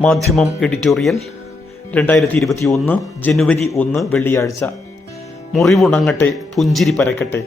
മാധ്യമം എഡിറ്റോറിയൽ രണ്ടായിരത്തി ഇരുപത്തി ഒന്ന് ജനുവരി ഒന്ന് വെള്ളിയാഴ്ച. മുറിവുണങ്ങട്ടെ പുഞ്ചിരി പരക്കട്ടെ.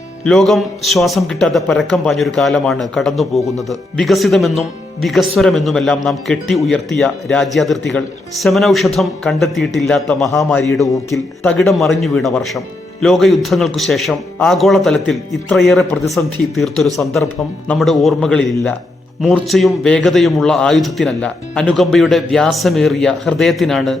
ലോകം ശ്വാസം കിട്ടാതെ പരക്കം പാഞ്ഞൊരു കാലമാണ് കടന്നു പോകുന്നത് വികസിതമെന്നും വികസ്വരമെന്നുമെല്ലാം നാം കെട്ടി ഉയർത്തിയ രാജ്യാതിർത്തികൾ ശമനൌഷധം കണ്ടെത്തിയിട്ടില്ലാത്ത മഹാമാരിയുടെ ഊക്കിൽ തകിടം മറിഞ്ഞു വീണ വർഷം. ലോകയുദ്ധങ്ങൾക്കു ശേഷം ആഗോളതലത്തിൽ ഇത്രയേറെ പ്രതിസന്ധി തീർത്തൊരു സന്ദർഭം നമ്മുടെ ഓർമ്മകളിലില്ല. മൂർച്ചയും വേഗതയുമുള്ള ആയുധത്തിനല്ല അനുകമ്പയുടെ വ്യാസമേറിയ ഹൃദയത്തിനാണ്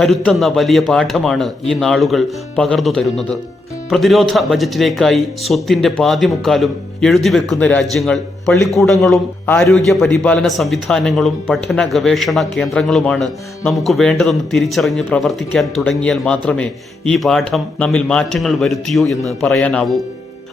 കരുത്തെന്ന വലിയ പാഠമാണ് ഈ നാളുകൾ പകർന്നു തരുന്നത്. പ്രതിരോധ ബജറ്റിലേക്കായി സ്വത്തിന്റെ പാതിമുക്കാലും എഴുതിവെക്കുന്ന രാജ്യങ്ങൾ പള്ളിക്കൂടങ്ങളും ആരോഗ്യ പരിപാലന സംവിധാനങ്ങളും പഠന ഗവേഷണ കേന്ദ്രങ്ങളുമാണ് നമുക്ക് വേണ്ടതെന്ന് തിരിച്ചറിഞ്ഞ് പ്രവർത്തിക്കാൻ തുടങ്ങിയാൽ മാത്രമേ ഈ പാഠം നമ്മിൽ മാറ്റങ്ങൾ വരുത്തിയോ എന്ന് പറയാനാവൂ.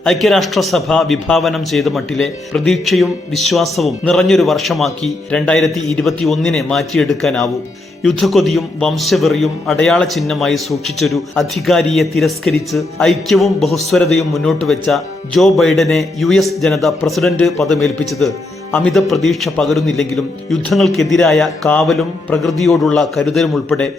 ഐക്യരാഷ്ട്രസഭ വിഭാവനം ചെയ്ത മട്ടിലെ പ്രതീക്ഷയും വിശ്വാസവും നിറഞ്ഞൊരു വർഷമാക്കി രണ്ടായിരത്തി ഇരുപത്തി ഒന്നിനെ മാറ്റിയെടുക്കാനാവൂ. യുദ്ധക്കൊതിയും വംശവെറിയും അടയാള ചിഹ്നമായി സൂക്ഷിച്ചൊരു അധികാരിയെ തിരസ്കരിച്ച് ഐക്യവും ബഹുസ്വരതയും മുന്നോട്ട് വെച്ച ജോ ബൈഡനെ യു എസ് ജനത പ്രസിഡന്റ് പദമേൽപ്പിച്ചത് അമിത പ്രതീക്ഷ പകരുന്നില്ലെങ്കിലും യുദ്ധങ്ങൾക്കെതിരായ കാവലും പ്രകൃതിയോടുള്ള കരുതലും ഉൾപ്പെടെ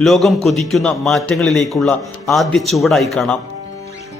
ലോകം കൊതിക്കുന്ന മാറ്റങ്ങളിലേക്കുള്ള ആദ്യ ചുവടായി കാണാം.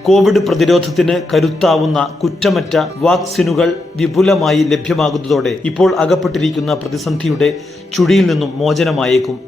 കോവിഡ് പ്രതിരോധത്തിന് കരുത്താവുന്ന കുറ്റമറ്റ വാക്സിനുകൾ വിപുലമായി ലഭ്യമാകുന്നതോടെ ഇപ്പോൾ അകപ്പെട്ടിരിക്കുന്ന പ്രതിസന്ധിയുടെ ചുഴിയിൽ നിന്നും മോചനമായേക്കും.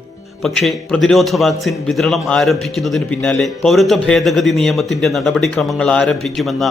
പക്ഷേ പ്രതിരോധ വാക്സിൻ വിതരണം ആരംഭിക്കുന്നതിന് പിന്നാലെ പൗരത്വ ഭേദഗതി നിയമത്തിന്റെ നടപടിക്രമങ്ങൾ ആരംഭിക്കുമെന്ന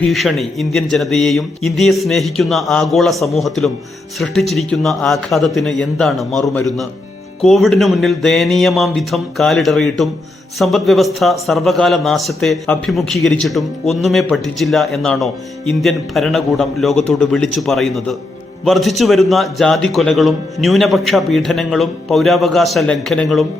ഭീഷണി ഇന്ത്യൻ ജനതയെയും ഇന്ത്യയെ സ്നേഹിക്കുന്ന ആഗോള സമൂഹത്തിലും സൃഷ്ടിച്ചിരിക്കുന്ന ആഘാതത്തിന് എന്താണ് മറുമരുന്ന്? കോവിഡിനു മുന്നിൽ ദയനീയമാം വിധം കാലിടറിയിട്ടും സമ്പദ്വ്യവസ്ഥ സർവകാല നാശത്തെ അഭിമുഖീകരിച്ചിട്ടും ഒന്നുമേ പഠിച്ചില്ല എന്നാണോ ഇന്ത്യൻ ഭരണകൂടം ലോകത്തോട് വിളിച്ചു പറയുന്നത്. വർദ്ധിച്ചു വരുന്ന ജാതി കൊലകളും ന്യൂനപക്ഷ പീഡനങ്ങളും പൗരാവകാശ ലംഘനങ്ങളും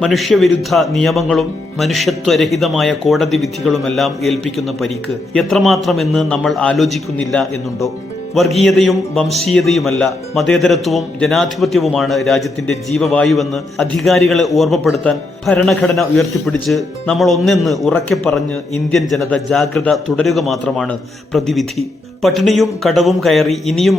മനുഷ്യവിരുദ്ധ നിയമങ്ങളും മനുഷ്യത്വരഹിതമായ കോടതി വിധികളുമെല്ലാം ഏൽപ്പിക്കുന്ന പരിക്ക് എത്രമാത്രമെന്ന് നമ്മൾ ആലോചിക്കുന്നില്ല എന്നുണ്ടോ? വർഗീയതയും വംശീയതയുമല്ല മതേതരത്വവും ജനാധിപത്യവുമാണ് രാജ്യത്തിന്റെ ജീവവായുവെന്ന് അധികാരികളെ ഓർമ്മപ്പെടുത്താൻ ഭരണഘടന ഉയർത്തിപ്പിടിച്ച് നമ്മൾ ഒന്നെന്ന് ഉറക്കെ പറഞ്ഞ് ഇന്ത്യൻ ജനത ജാഗ്രത തുടരുക മാത്രമാണ് പ്രതിവിധി. പട്ടിണിയും കടവും കയറി ഇനിയും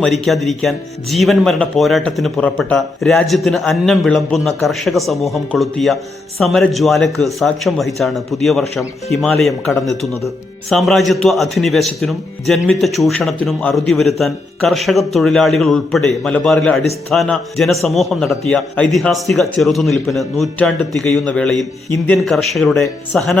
മരിക്കാതിരിക്കാൻ ജീവൻ മരണ പോരാട്ടത്തിന് പുറപ്പെട്ട രാജ്യത്തിന് അന്നം വിളമ്പുന്ന കർഷക സമൂഹം കൊളുത്തിയ സമരജ്വാലക്ക് സാക്ഷ്യം വഹിച്ചാണ് പുതിയ വർഷം ഹിമാലയം കടന്നെത്തുന്നത്. സാമ്രാജ്യത്വ അധിനിവേശത്തിനും ജന്മിത്ത ചൂഷണത്തിനും അറുതി വരുത്താൻ കർഷക തൊഴിലാളികൾ ഉൾപ്പെടെ മലബാറിലെ അടിസ്ഥാന ജനസമൂഹം നടത്തിയ ഐതിഹാസിക ചെറുതുനിൽപ്പിന് നൂറ്റാണ്ട് തികയുന്ന വേളയിൽ ഇന്ത്യൻ കർഷകരുടെ സഹന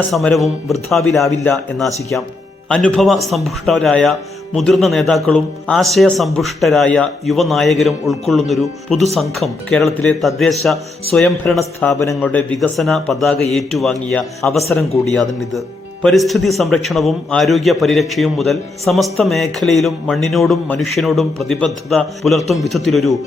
സമരവും വൃഥാവിലാവില്ല എന്നാശിക്കാം. അനുഭവ സമ്പുഷ്ടരായ മുതിർന്ന നേതാക്കളും ആശയ സമ്പുഷ്ടരായ യുവനായകരും ഉൾക്കൊള്ളുന്നൊരു പുതുസംഘം കേരളത്തിലെ തദ്ദേശ സ്വയംഭരണ സ്ഥാപനങ്ങളുടെ വികസന പതാക ഏറ്റുവാങ്ങിയ അവസരം കൂടിയാതിനിത് പരിസ്ഥിതി സംരക്ഷണവും ആരോഗ്യ പരിരക്ഷയും മുതൽ സമസ്ത മേഖലയിലും മണ്ണിനോടും മനുഷ്യനോടും പ്രതിബദ്ധത പുലർത്തും വിധത്തിലൊരു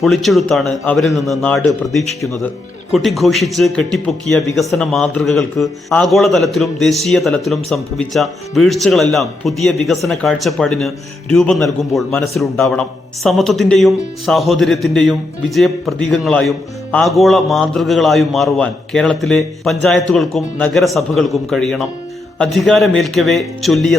പൊളിച്ചെഴുത്താണ് അവരിൽ നിന്ന് നാട് പ്രതീക്ഷിക്കുന്നത്. കൊട്ടിഘോഷിച്ച് കെട്ടിപ്പൊക്കിയ വികസന മാതൃകകൾക്ക് ആഗോളതലത്തിലും ദേശീയ തലത്തിലും സംഭവിച്ച വീഴ്ചകളെല്ലാം പുതിയ വികസന കാഴ്ചപ്പാടിന് രൂപം നൽകുമ്പോൾ മനസ്സിലുണ്ടാവണം. സമത്വത്തിന്റെയും സാഹോദര്യത്തിന്റെയും വിജയപ്രതീകങ്ങളായും ആഗോള മാതൃകകളായും മാറുവാൻ കേരളത്തിലെ പഞ്ചായത്തുകൾക്കും നഗരസഭകൾക്കും കഴിയണം. അധികാരമേൽക്കവെ ചൊല്ലിയ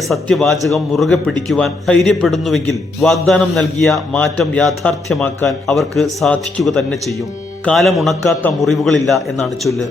സത്യവാചകം മുറുകെ പിടിക്കുവാൻ ധൈര്യപ്പെടുന്നുവെങ്കിൽ വാഗ്ദാനം നൽകിയ മാറ്റം യാഥാർത്ഥ്യമാക്കാൻ അവർക്ക് സാധിക്കുക തന്നെ ചെയ്യും. കാലമുണക്കാത്ത മുറിവുകളില്ല എന്നാണ് ചൊല്ല്.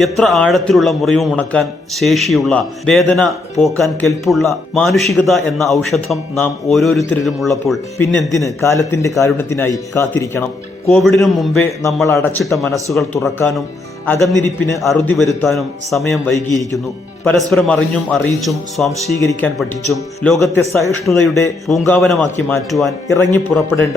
എത്ര ആഴത്തിലുള്ള മുറിവും ഉണക്കാൻ ശേഷിയുള്ള വേദന പോക്കാൻ കെൽപ്പുള്ള മാനുഷികത എന്ന ഔഷധം നാം ഓരോരുത്തരിലും ഉള്ളപ്പോൾ പിന്നെന്തിന് കാലത്തിന്റെ കാരുണ്യത്തിനായി കാത്തിരിക്കണം? കോവിഡിനു മുമ്പേ നമ്മൾ അടച്ചിട്ട മനസ്സുകൾ തുറക്കാനും അകന്നിരിപ്പിന് അറുതി വരുത്താനും സമയം വൈകിയിരിക്കുന്നു. പരസ്പരം അറിഞ്ഞും അറിയിച്ചും സ്വാംശീകരിക്കാൻ പഠിച്ചും ലോകത്തെ സഹിഷ്ണുതയുടെ പൂങ്കാവനമാക്കി മാറ്റുവാൻ ഇറങ്ങി പുറപ്പെടേണ്ട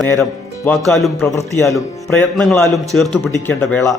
നേരം വാക്കാലും പ്രവൃത്തിയാലും പ്രയത്നങ്ങളാലും ചേർത്തു പിടിക്കേണ്ട വേള.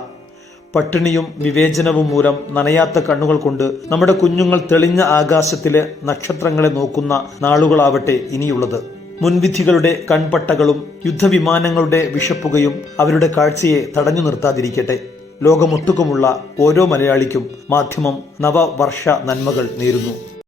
പട്ടിണിയും വിവേചനവും മൂലം നനയാത്ത കണ്ണുകൾ കൊണ്ട് നമ്മുടെ കുഞ്ഞുങ്ങൾ തെളിഞ്ഞ ആകാശത്തിലെ നക്ഷത്രങ്ങളെ നോക്കുന്ന നാളുകളാവട്ടെ ഇനിയുള്ളത്. മുൻവിധികളുടെ കൺപട്ടകളും യുദ്ധവിമാനങ്ങളുടെ വിഷപ്പുകയും അവരുടെ കാഴ്ചയെ തടഞ്ഞു നിർത്താതിരിക്കട്ടെ. ലോകമൊട്ടുക്കുമുള്ള ഓരോ മലയാളിക്കും മാധ്യമം നവവർഷ നന്മകൾ നേരുന്നു.